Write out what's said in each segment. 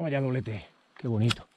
Toma ya doblete. Qué bonito.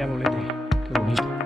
क्या बोले थे तो रोहित